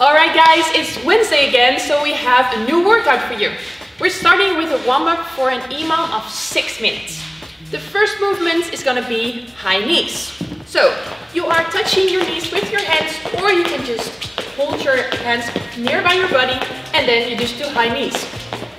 Alright guys, it's Wednesday again, so we have a new workout for you. We're starting with a warm-up for an EMOM of 6 minutes. The first movement is gonna be high knees. So, you are touching your knees with your hands, or you can just hold your hands nearby your body, and then you just do high knees.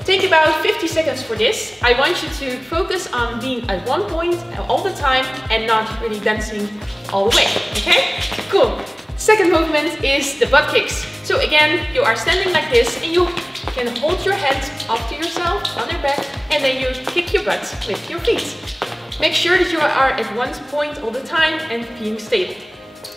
Take about 50 seconds for this. I want you to focus on being at one point all the time and not really dancing all the way, okay? Cool. Second movement is the butt kicks. So again, you are standing like this and you can hold your hands up to yourself on your back and then you kick your butt with your feet. Make sure that you are at one point all the time and being stable.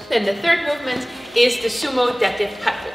Then the third movement is the sumo deadlift pull.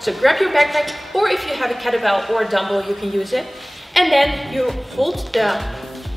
So grab your backpack or if you have a kettlebell or a dumbbell, you can use it. And then you hold the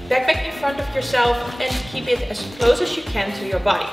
backpack in front of yourself and keep it as close as you can to your body.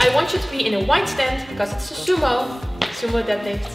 I want you to be in a wide stance because it's a sumo, sumo deadlift.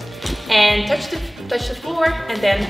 And touch the, touch the floor and then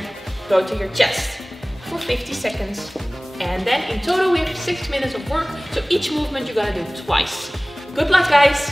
go to your chest for 50 seconds. And then in total we have six minutes of work. So each movement you're gonna do twice. Good luck guys!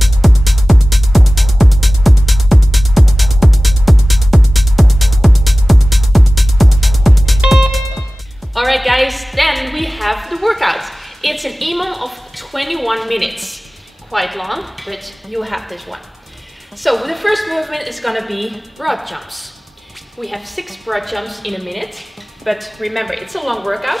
We have six broad jumps in a minute, but remember, it's a long workout.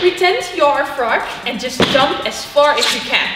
Pretend you're a frog and just jump as far as you can.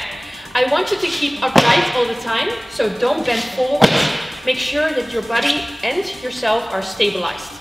I want you to keep upright all the time, so don't bend forward. Make sure that your body and yourself are stabilized.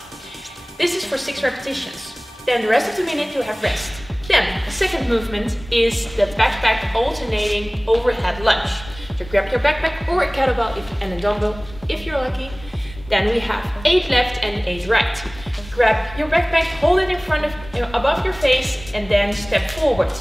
This is for six repetitions. Then the rest of the minute you have rest. Then the second movement is the backpack alternating overhead lunge. So grab your backpack or a kettlebell if, and a dumbbell if you're lucky. Then we have eight left and eight right. Grab your backpack, hold it in front of, know, above your face and then step forward.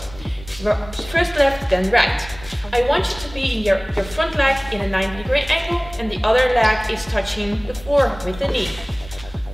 First left, then right. I want you to be in your, your front leg in a 90 degree angle and the other leg is touching the floor with the knee.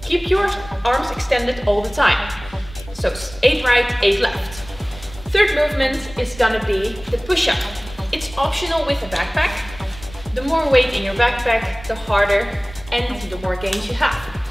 Keep your arms extended all the time. So eight right, eight left. Third movement is gonna be the push-up. It's optional with a backpack. The more weight in your backpack, the harder and the more gains you have.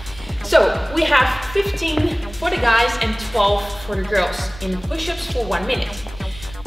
So we have 15 for the guys and 12 for the girls in push-ups for one minute.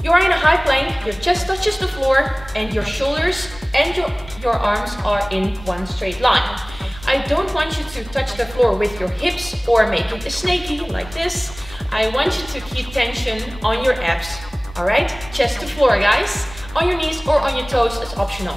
You are in a high plank, your chest touches the floor and your shoulders and your, your arms are in one straight line. I don't want you to touch the floor with your hips or make it a snaky like this. I want you to keep tension on your abs, all right? Chest to floor, guys. On your knees or on your toes is optional.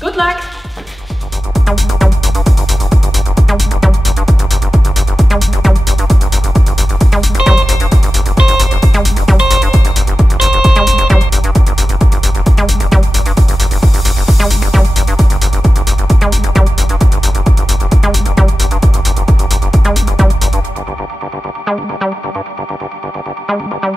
Good luck.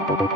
Thank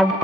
you.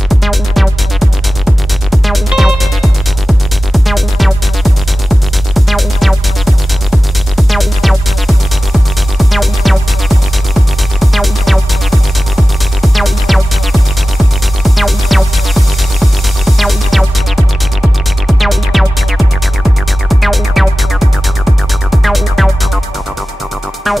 Thank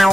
you.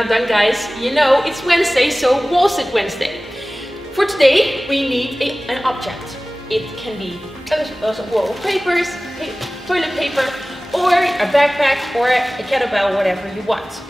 Not done guys. You know, it's Wednesday, so wall sit Wednesday. For today, we need a, an object. It can be a, roll of papers, pa toilet paper, or a backpack, or a kettlebell, whatever you want.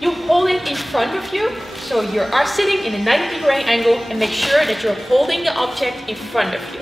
You hold it in front of you, so you are sitting in a 90 degree angle and make sure that you're holding the object in front of you.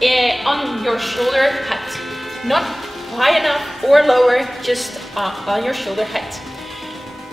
Eh, on your shoulder height. Not high enough or lower, just uh, on your shoulder height.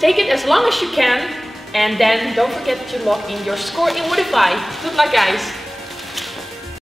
Take it as long as you can and then don't forget to log in your score in Wodify. Good luck guys!